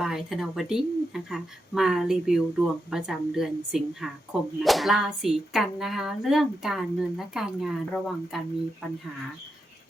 บายธนวดีนะคะ มารีวิวดวงประจำเดือนสิงหาคมนะคะราศีกันนะคะ เรื่องการเงินและการงานระวังการมีปัญหา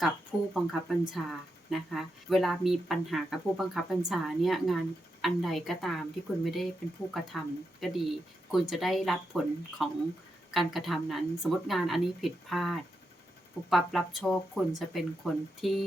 กับผู้บังคับบัญชานะคะ เวลามีปัญหากับผู้บังคับบัญชาเนี่ยงานอันใดก็ตามที่คุณไม่ได้เป็นผู้กระทำก็ดี คุณจะได้รับผลของการกระทำนั้น สมมติงานอันนี้ผิดพลาดปุบปับรับโชคคุณจะเป็นคนที่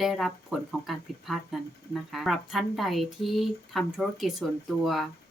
ได้รับผลของการผิดพลาดนั้นนะคะสำหรับท่านใดที่ทำธุรกิจส่วนตัว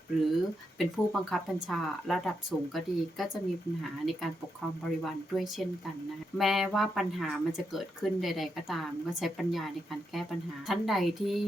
หรือเป็นผู้บังคับบัญชาระดับสูงก็ดี ก็จะมีปัญหาในการปกครองบริวารด้วยเช่นกันนะแม้ว่าปัญหามันจะเกิดขึ้นใด ๆ ก็ตาม ก็ใช้ปัญญาในการแก้ปัญหา ท่านใดที่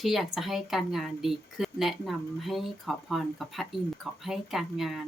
ที่อยากจะให้การงานดีขึ้น แนะนำให้ขอพรกับพระอินทร์ขอให้การงาน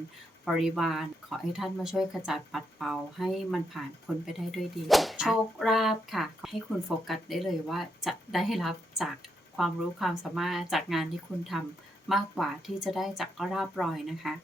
บริวาร ขอให้ท่านมาช่วยขจัดปัดเป่าให้มันผ่านพ้นไปได้ด้วยดี โชคลาภค่ะ ให้คุณโฟกัสได้เลยว่าจะได้รับจากความรู้ความสามารถจากงานที่คุณทำมากกว่าที่จะได้จากราบรอยนะคะ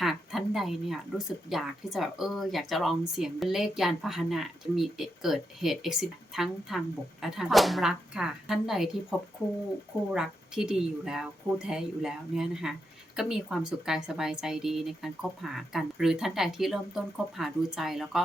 หากท่านใดเนี่ยรู้สึกอยากที่จะแบบเออ อยากจะลองเสียงเลขยานพาหนะจะมีเกิดเหตุอุบิเหตุทั้งทางบกและทางความรักค่ะ ท่านใดที่พบคู่คู่รักที่ดีอยู่แล้ว คู่แท้อยู่แล้วเนี่ยนะคะ ก็มีความสุขกายสบายใจดีในการคบหากัน หรือท่านใดที่เริ่มต้นคบหาดูใจ แล้วก็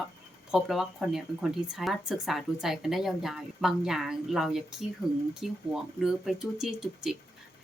พบแล้วว่าคนเนี้ยเป็นคนที่ใช้ามาศึกษาดูใจกันได้ยาวๆ บางอย่างเราอย่าขี้หึงขี้หวง หรือไปจู้จี้จุกจิก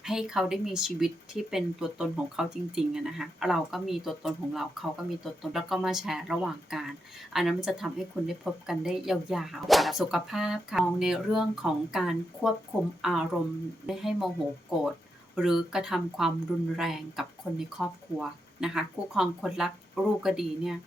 ให้เขาได้มีชีวิตที่เป็นตัวตนของเขาจริงๆนะคะเราก็มีตัวตนของเราเขาก็มีตัวตนแล้วก็มาแชร์ระหว่างการ อันนั้นมันจะทำให้คุณได้พบกันได้ยาวๆกับสุขภาพค่ะมองในเรื่องของการควบคุมอารมณ์ไม่ให้โมโหโกรธ หรือกระทำความรุนแรงกับคนในครอบครัวนะคะคู่ครองคนรักลูกก็ดีเนี่ย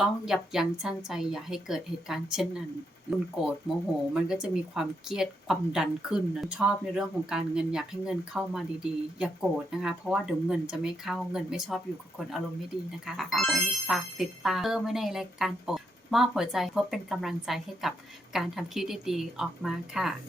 ต้องยับยั้งชั่งใจอย่าให้เกิดเหตุการณ์เช่นนั้นมันโกรธโมโห มันก็จะมีความเครียดความดันขึ้นนะชอบในเรื่องของการเงินอยากให้เงินเข้ามาดีๆ อย่าโกรธนะคะ เพราะว่าเดี๋ยวเงินจะไม่เข้าเงินไม่ชอบอยู่กับคนอารมณ์ไม่ดีนะคะฝากไว้ฝากติดตามเพิ่มไว้ในรายการโปรดมอบหัวใจเพื่อเป็นกำลังใจให้กับการทำคลิปดีๆออกมาค่ะ